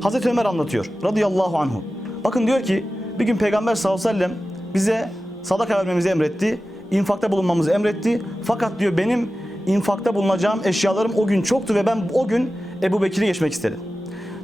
Hazreti Ömer anlatıyor radıyallahu anhu. Bakın diyor ki bir gün Peygamber sallallahu aleyhi ve sellem bize sadaka vermemizi emretti. infakta bulunmamızı emretti. Fakat diyor benim infakta bulunacağım eşyalarım o gün çoktu ve ben o gün Ebu Bekir'i geçmek istedim.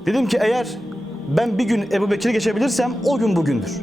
Dedim ki eğer ben bir gün Ebu Bekir'i geçebilirsem o gün bugündür.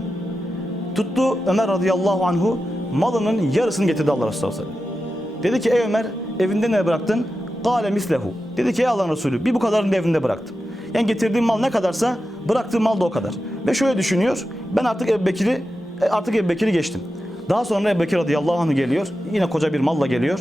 Tuttu Ömer radıyallahu anhu malının yarısını getirdi Allah Resulü sallallahu aleyhi ve sellem. Dedi ki ey Ömer evinde ne bıraktın? Kale mislehu. Dedi ki ey Allah'ın Resulü bir bu kadarını da evinde bıraktım. Yani getirdiğim mal ne kadarsa bıraktığım mal da o kadar. Ve şöyle düşünüyor ben artık Ebu Bekir'i e, artık Ebu Bekir'i geçtim. Daha sonra Ebu Bekir radıyallahu anh geliyor. Yine koca bir malla geliyor.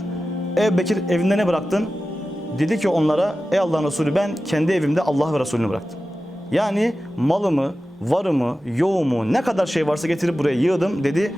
Ebu Bekir evinde ne bıraktın? Dedi ki onlara ey Allah'ın Resulü ben kendi evimde Allah ve Resulünü bıraktım. Yani malımı, varımı, yoğumu ne kadar şey varsa getirip buraya yığdım dedi.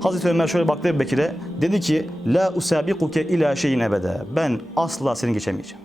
Hazreti Ömer şöyle baktı Ebu Bekir'e. Dedi ki la usabikuke ila şeyin ebede. Ben asla seni geçemeyeceğim.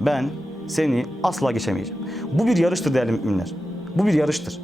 Ben seni asla geçemeyeceğim. Bu bir yarıştır değerli müminler. Bu bir yarıştır.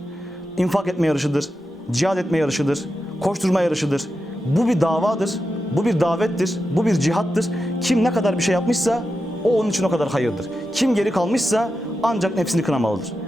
İnfak etme yarışıdır. Cihad etme yarışıdır. Koşturma yarışıdır. Bu bir davadır. Bu bir davettir. Bu bir cihattır. Kim ne kadar bir şey yapmışsa o onun için o kadar hayırdır. Kim geri kalmışsa ancak nefsini kınamalıdır.